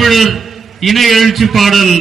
தமிழர் இணை எழுச்சி பாடல்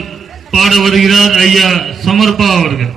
பாட வருகிறார் ஐயா சமர்பா அவர்கள்.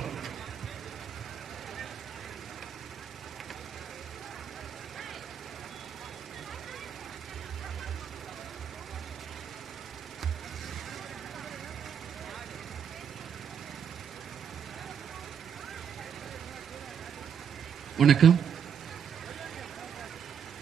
வணக்கம்.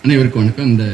அனைவருக்கும் வணக்கம். இந்த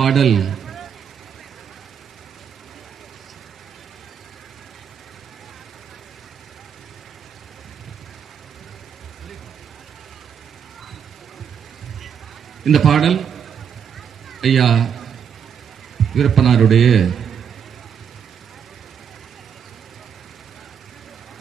பாடல். இந்த பாடல் ஐயா வீரப்பனாருடைய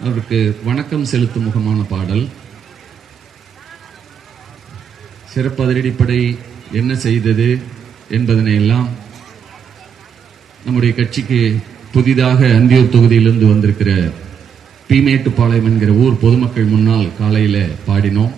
அவருக்கு வணக்கம் செலுத்தும் முகமான பாடல். சிறப்பு அதிரடிப்படை என்ன செய்தது? என்பதனை எல்லாம் நம்முடைய கட்சிக்கு புதிதாக அந்தியூர் தொகுதியிலிருந்து வந்திருக்கிற பீமேட்டுப்பாளையம் என்கிற ஊர் பொதுமக்கள் முன்னால் காலையில பாடினோம்.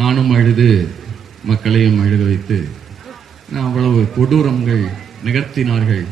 நானும் அழுது மக்களையும் அழுக வைத்து அவ்வளவு கொடூரங்கள் நிகழ்த்தினார்கள்.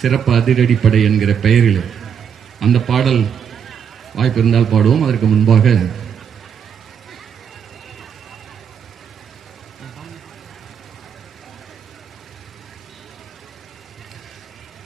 சிறப்பு அதிரடிப்படை என்கிற பெயரில். அந்த பாடல் வாய்ப்பு இருந்தால் பாடுவோம். அதற்கு முன்பாக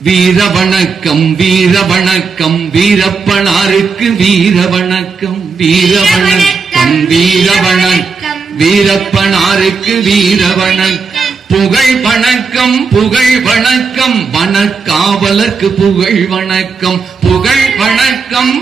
வீர வணக்கம் வீர வணக்கம் வீரப்பனாருக்கு வீர வணக்கம் வீர வணக்கம் வீர வணக்கம் வீரப்பனாருக்கு வீர வணக்கம் புகழ் வணக்கம் புகழ் வணக்கம் வனக்காவலர்க்கு புகழ் வணக்கம். புகழ் வணக்கம்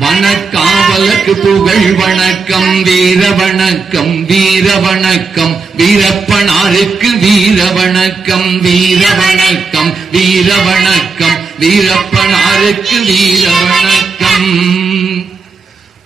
வணக்காவலுக்கு புகழ் வணக்கம் வீர வணக்கம் வீர வணக்கம். வீரப்பனாருக்கு வீர வணக்கம் வீர வணக்கம் வீர வணக்கம். வீரப்பனாருக்கு வீர வணக்கம்.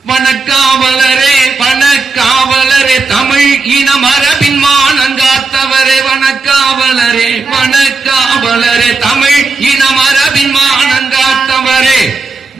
வணக்காவலரே வணக்காவலரே தமிழ் இன மரபின் மானங்காத்தவரே வணக்காவலரே வணக்காவலரே தமிழ் இன மரபின் மானங்காத்தவரே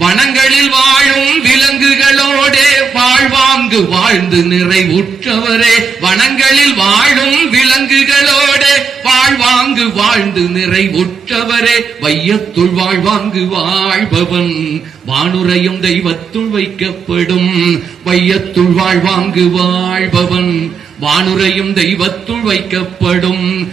வனங்களில் வாழும் விலங்குகளோடே வாழ்வாங்கு வாழ்ந்து நிறைவுற்றவரே. வனங்களில் வாழும் விலங்குகளோடே வாழ்வாங்கு வாழ்ந்து நிறைவுற்றவரே. வையத்துள் வாழ்வாங்கு வாழ்பவன் வானுரையும் தெய்வத்துள் வைக்கப்படும். வையத்துள் வாழ்வாங்கு வாழ்பவன் வானுரையும் தெய்வத்துள் வைக்கப்படும்.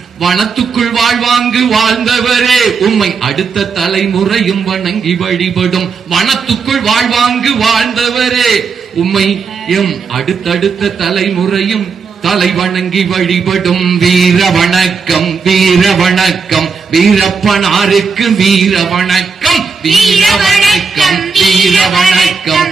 வனத்துக்குள் வாழ்வாங்கு வாழ்ந்தவரே உம்மை அடுத்த தலைமுறையும் வணங்கி வழிபடும். வனத்துக்குள் வாழ்வாங்கு வாழ்ந்தவரே உம்மை எம் அடுத்தடுத்த தலைமுறையும் தலை வணங்கி வழிபடும். வீர வணக்கம் வீர வணக்கம் வீரப்பனாருக்கு வீர வணக்கம். வீர வணக்கம் வீர வணக்கம்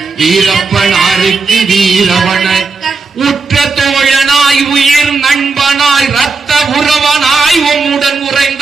வீரப்பனாருக்கு வீர வணக்கம் உற்ற தோழனாய் உயிர் நண்பனாய் ரத்த உறவனாய்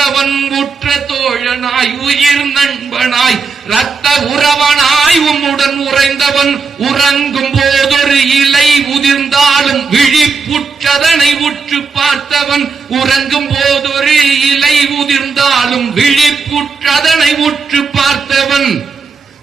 உம்முடன் உற்ற தோழனாய் உயிர் நண்பனாய் ரத்த உறவனாய் உம்முடன் உறைந்தவன் உறங்கும் போதொரு இலை உதிர்ந்தாலும் விழிப்புற்றதனை உற்று பார்த்தவன் உறங்கும் போதொரு இலை உதிர்ந்தாலும் விழிப்புற்றதனை உற்று பார்த்தவன்.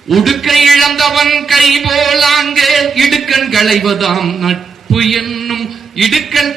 உடுக்கை இழந்தவன் கை போலாங்கே இடுக்கண் களைவதாம் நட்பு என்னும் இடுக்கண்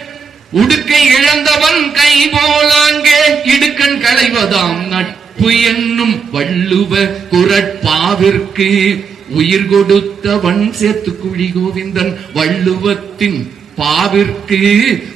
உடுக்கை இழந்தவன் கை போலாங்கே இடுக்கண் களைவதாம் நட்பு என்னும் வள்ளுவ குரட்பாவிற்கு உயிர் கொடுத்தவன் சேத்துக்குழி கோவிந்தன் வள்ளுவத்தின் பாவிற்கு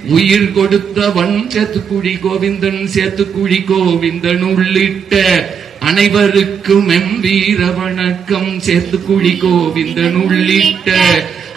உயிர் கொடுத்தவன் சேத்துக்குழி கோவிந்தன் சேத்துக்குழி கோவிந்தன் உள்ளிட்ட அனைவருக்கும் எம் வீர வணக்கம். சேத்துக்குழி கோவிந்தன் உள்ளிட்ட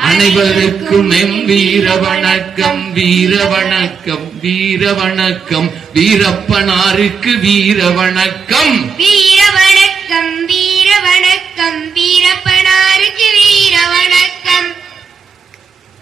அனைவருக்கும் எம் வீர வணக்கம் வீர வணக்கம் வீர வணக்கம் வீரப்பனாருக்கு வீர வணக்கம் வீர வணக்கம் வீர வணக்கம் வீரப்பனாருக்கு வீர வணக்கம்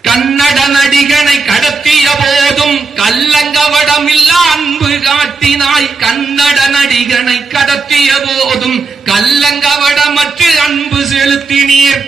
கன்னட நடிகனை கடத்திய போதும் கல்லங்கவடமில்லா அன்பு காட்டினாய். கன்னட நடிகனை கடத்திய போதும் கல்லங்கவடமற்று அன்பு செலுத்தினீர்.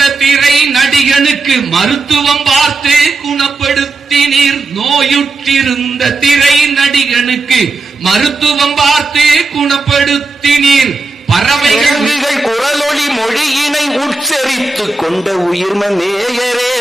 நோயுற்றிருந்த திரை நடிகனுக்கு மருத்துவம் பார்த்து குணப்படுத்தினீர். நோயுற்றிருந்த திரை நடிகனுக்கு மருத்துவம் பார்த்து குணப்படுத்தினீர். பறவைகள் குரலொளி மொழியினை உச்சரித்துக் கொண்ட உயிர்ம நேயரே.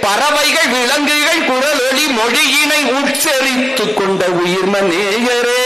பறவைகள் விலங்குகள் குரலொளி மொழியினை உச்சரித்துக் கொண்ட உயிர்ம நேயரே.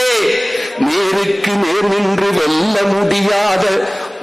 நேருக்கு நேர் நின்று வெல்ல முடியாத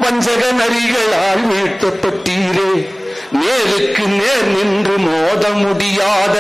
வஞ்சக நரிகளால் வீழ்த்தப்பட்டீரே நேருக்கு நேர் நின்று மோத முடியாத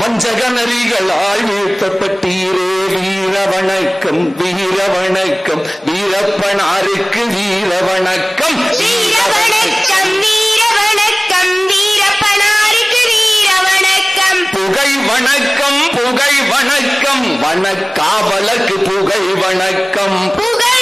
வஞ்சக நரிகளால் வீழ்த்தப்பட்டீரே வீர வணக்கம் வீர வணக்கம் வீரப்பனாருக்கு வீர வணக்கம் வீர வணக்கம் வீர வணக்கம் வீரப்பனாருக்கு வீர வணக்கம் புகை வணக்கம் புகை வணக்கம் வணக்காவலக்கு புகை வணக்கம் புகழ்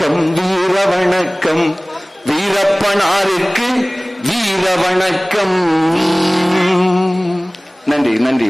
வணக்கம் வீர வணக்கம். வீரப்பனாருக்கு வீர வணக்கம். நன்றி நன்றி